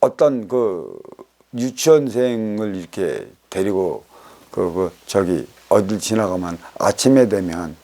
어떤 그 유치원생을 이렇게 데리고 그, 그 저기 어딜 지나가면 아침에 되면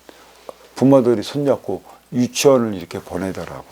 부모들이 손잡고 유치원을 이렇게 보내더라고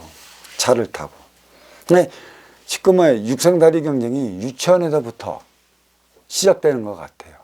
차를 타고. 근데 지금의 육성다리 경쟁이 유치원에서부터 시작되는 것 같아요.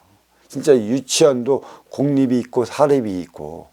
진짜 유치원도 공립이 있고 사립이 있고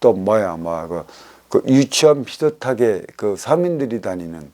또 뭐야 뭐그 그 유치원 비슷하게 그 서민들이 다니는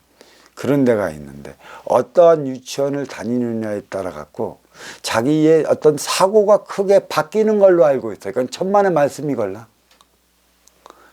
그런 데가 있는데 어떠한 유치원을 다니느냐에 따라 갖고 자기의 어떤 사고가 크게 바뀌는 걸로 알고 있어요. 그건 천만의 말씀이 걸라.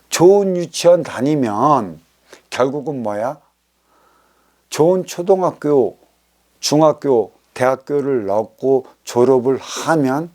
좋은 유치원 다니면 결국은 뭐야? 좋은 초등학교, 중학교, 대학교를 넣고 졸업을 하면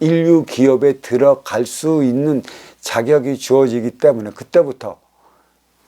인류 기업에 들어갈 수 있는 자격이 주어지기 때문에 그때부터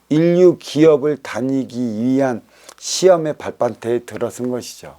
인류 기업을 다니기 위한 시험의 발판대에 들어선 것이죠.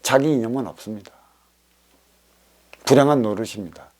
자기 이념은 없습니다. 불행한 노릇입니다.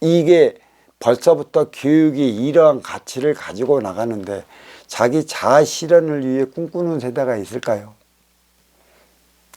이게 벌써부터 교육이 이러한 가치를 가지고 나가는데 자기 자아 실현을 위해 꿈꾸는 세대가 있을까요?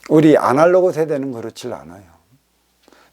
우리 아날로그 세대는 그렇지 않아요.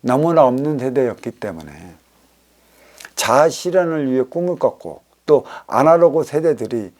너무나 없는 세대였기 때문에 자아 실현을 위해 꿈을 꿨고 또 아날로그 세대들이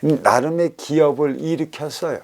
나름의 기업을 일으켰어요.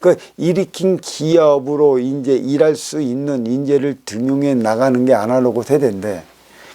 그 일으킨 기업으로 이제 일할 수 있는 인재를 등용해 나가는 게 아날로그 세대인데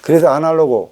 그래서 아날로그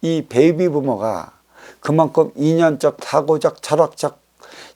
이 베이비 부모가 그만큼 이념적, 사고적, 철학적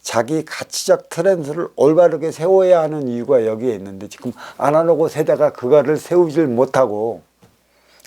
자기 가치적 트렌드를 올바르게 세워야 하는 이유가 여기에 있는데 지금 아날로그 세대가 그거를 세우질 못하고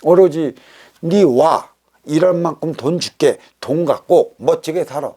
오로지 네와 이런 만큼 돈 줄게 돈 갖고 멋지게 살아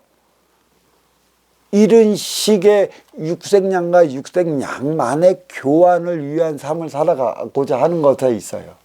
이런 식의 육색양과 육색양만의 교환을 위한 삶을 살아가고자 하는 것에 있어요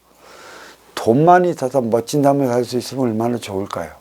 돈만 있어서 멋진 삶을 살 수 있으면 얼마나 좋을까요?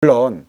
물론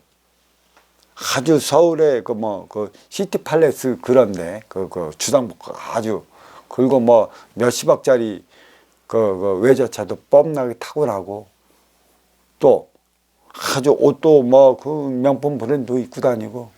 아주 서울의 그 뭐 그 시티 팔레스 그런데 그, 그 주상복가 아주 그리고 뭐 몇십억짜리 그, 그 외제차도 뻔나게 탁월하고 또 아주 옷도 뭐 그 명품 브랜드 입고 다니고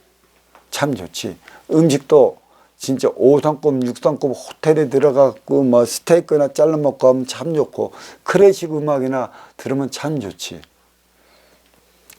참 좋지 음식도 진짜 5성급 6성급 호텔에 들어가고 뭐 스테이크나 잘라 먹고 하면 참 좋고 클래식 음악이나 들으면 참 좋지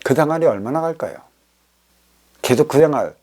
그 생활이 얼마나 갈까요? 계속 그 생활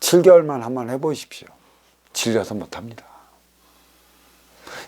7개월만 한번 해보십시오. 질려서 못합니다.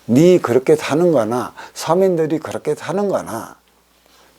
네 그렇게 사는 거나 서민들이 그렇게 사는 거나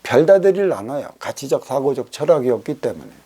별다들이 나눠요. 가치적 사고적 철학이 없기 때문에.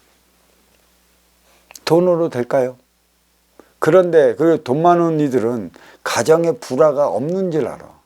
돈으로 될까요? 그런데 그 돈 많은 이들은 가정에 불화가 없는 줄 알아.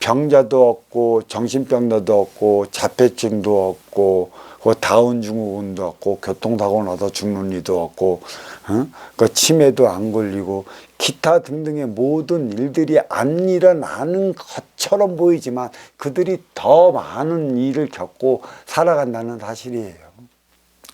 병자도 없고 정신병자도 없고 자폐증도 없고 그 다운 증후군도 없고 교통사고 나서 죽는 이도 없고 어? 그 치매도 안 걸리고 기타 등등의 모든 일들이 안 일어나는 것처럼 보이지만 그들이 더 많은 일을 겪고 살아간다는 사실이에요.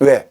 왜?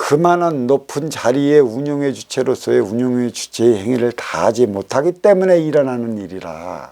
그만한 높은 자리에 운영의 주체로서의 운영의 주체의 행위를 다 하지 못하기 때문에 일어나는 일이라.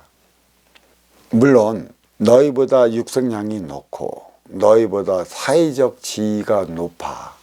물론 너희보다 육성량이 높고 너희보다 사회적 지위가 높아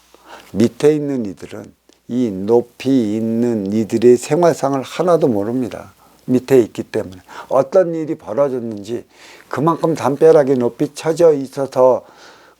밑에 있는 이들은 이 높이 있는 이들의 생활상을 하나도 모릅니다. 밑에 있기 때문에 어떤 일이 벌어졌는지 그만큼 담벼락에 높이 쳐져 있어서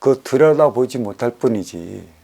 그 들여다보지 못할 뿐이지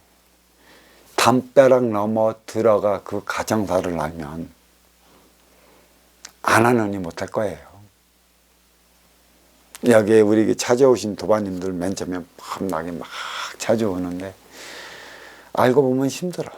담벼락 넘어 들어가 그 가정사를 알면 안 하느니 못할 거예요. 여기에 우리 찾아오신 도반님들 맨 처음에 밤나게 막 찾아오는데 알고 보면 힘들어.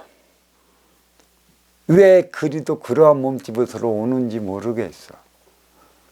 왜 그리도 그러한 몸집으로 오는지 모르겠어.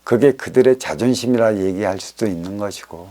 그게 그들의 자존심이라 얘기할 수도 있는 것이고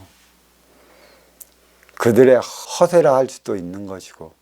그들의 허세라 할 수도 있는 것이고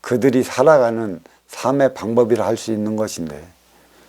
그들이 살아가는 삶의 방법이라 할 수 있는 것인데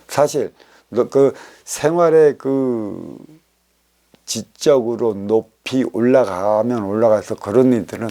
사실 그 생활의 그 지적으로 높이 올라가면 올라가서 그런 이들은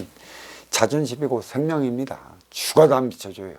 자존심이고 생명입니다. 죽어도 안 비춰줘요.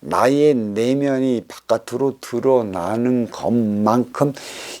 나의 내면이 바깥으로 드러나는 것만큼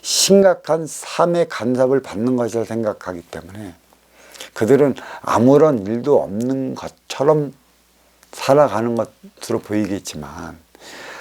심각한 삶의 간섭을 받는 것이라 생각하기 때문에 그들은 아무런 일도 없는 것처럼 살아가는 것으로 보이겠지만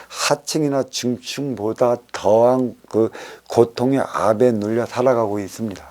하층이나 중층보다 더한 그 고통의 압에 눌려 살아가고 있습니다.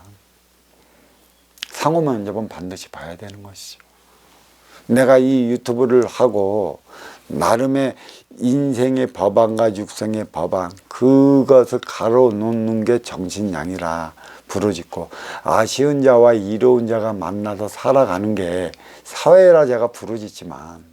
상호 면접은 반드시 봐야 되는 것이죠. 내가 이 유튜브를 하고 나름의 인생의 법안과 육생의 법안 그것을 가로놓는 게 정신양이라 부르짖고 아쉬운 자와 이로운 자가 만나서 살아가는 게 사회라 제가 부르짖지만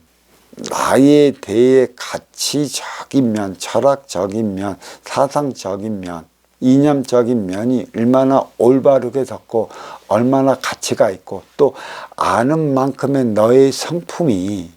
나에 대해 가치적인 면, 철학적인 면, 사상적인 면, 이념적인 면이 얼마나 올바르게 섰고 얼마나 가치가 있고 또 아는 만큼의 너의 성품이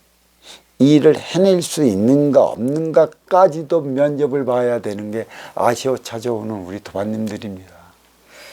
일을 해낼 수 있는가 없는가까지도 면접을 봐야 되는 게 아쉬워 찾아오는 우리 도반님들입니다.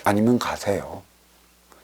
아니면 가세요.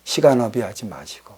시간 허비하지 마시고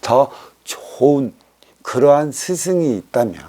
더 좋은 그러한 스승이 있다면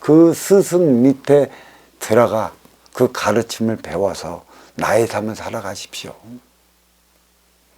그 스승 밑에 들어가 그 가르침을 배워서 나의 삶을 살아가십시오.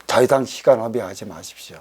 더 이상 시간 허비하지 마십시오.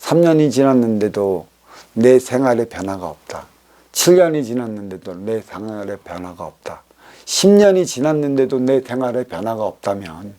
3년이 지났는데도 내 생활에 변화가 없다. 7년이 지났는데도 내 생활에 변화가 없다. 10년이 지났는데도 내 생활에 변화가 없다면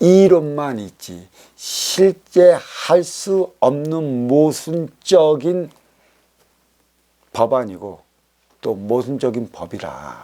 이론만 있지 실제 할 수 없는 모순적인 법안이고 또 모순적인 법이라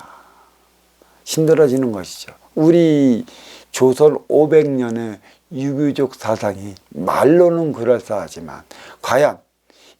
힘들어지는 것이죠. 우리 조선 500년의 유교적 사상이 말로는 그럴싸하지만 과연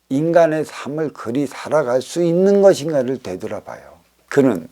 인간의 삶을 그리 살아갈 수 있는 것인가를 되돌아봐요. 그는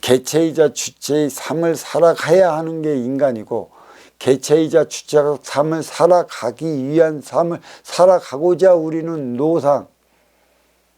개체이자 주체의 삶을 살아가야 하는 게 인간이고 개체이자 주체적 삶을 살아가기 위한 삶을 살아가고자 우리는 노상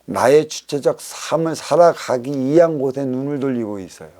나의 주체적 삶을 살아가기 위한 곳에 눈을 돌리고 있어요.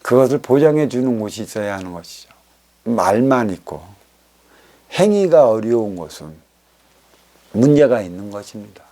그것을 보장해 주는 곳이 있어야 하는 것이죠. 말만 있고 행위가 어려운 것은 문제가 있는 것입니다.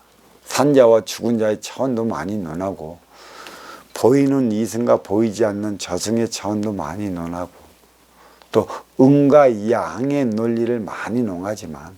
산자와 죽은 자의 차원도 많이 논하고 보이는 이승과 보이지 않는 저승의 차원도 많이 논하고 또 음과 양의 논리를 많이 논하지만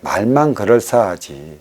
말만 그럴싸하지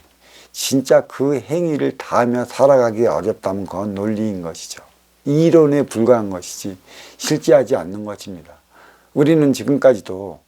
진짜 그 행위를 다하며 살아가기 어렵다면 그건 논리인 것이죠. 이론에 불과한 것이지 실제하지 않는 것입니다. 우리는 지금까지도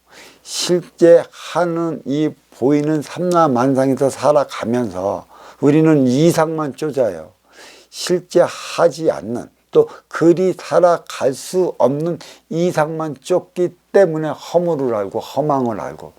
실제 하는 이 보이는 삼라만상에서 살아가면서 우리는 이상만 쫓아요. 실제 하지 않는 또 그리 살아갈 수 없는 이상만 쫓기 때문에 허물을 알고 허망을 알고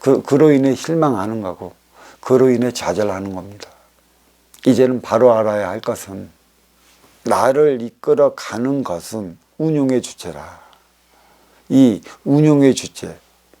그, 그로 인해 실망하는 거고 그로 인해 좌절하는 겁니다. 이제는 바로 알아야 할 것은 나를 이끌어 가는 것은 운용의 주체라. 이 운용의 주체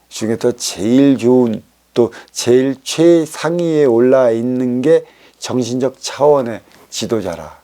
중에서 제일 좋은 또 제일 최상위에 올라 있는 게 정신적 차원의 지도자라.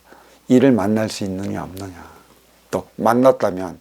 이를 만날 수 있느냐 없느냐. 또 만났다면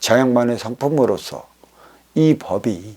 저 양반의 성품으로서 이 법이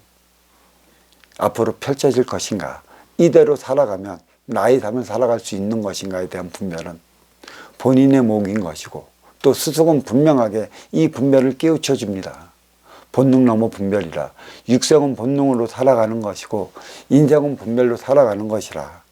앞으로 펼쳐질 것인가. 이대로 살아가면 나의 삶을 살아갈 수 있는 것인가에 대한 분별은 본인의 몫인 것이고 또 스승은 분명하게 이 분별을 깨우쳐 줍니다. 본능 넘어 분별이라 육생은 본능으로 살아가는 것이고 인생은 분별로 살아가는 것이라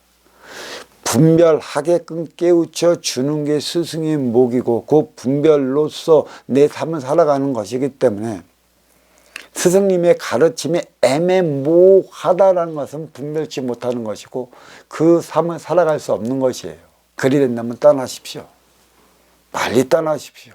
분별하게끔 깨우쳐 주는 게 스승의 몫이고 그 분별로서 내 삶을 살아가는 것이기 때문에 스승님의 가르침이 애매모호하다라는 것은 분별치 못하는 것이고 그 삶을 살아갈 수 없는 것이에요. 그리 된다면 떠나십시오. 빨리 떠나십시오.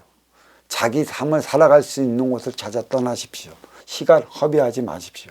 자기 삶을 살아갈 수 있는 곳을 찾아 떠나십시오. 시간 허비하지 마십시오.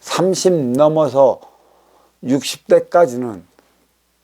30 넘어서 60대까지는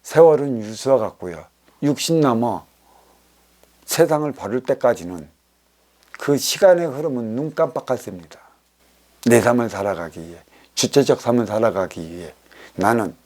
세월은 유수와 같고요. 60 넘어 세상을 버릴 때까지는 그 시간의 흐름은 눈 깜빡할 셉니다. 내 삶을 살아가기 위해, 주체적 삶을 살아가기 위해 나는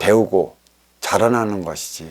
배우고 자라나는 것이지.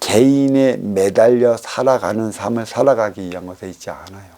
개인에 매달려 살아가는 삶을 살아가기 위한 것에 있지 않아요.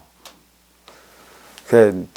그,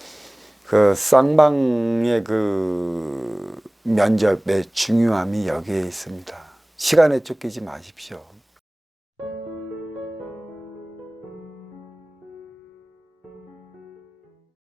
그 쌍방의 그 면접의 중요함이 여기에 있습니다. 시간에 쫓기지 마십시오.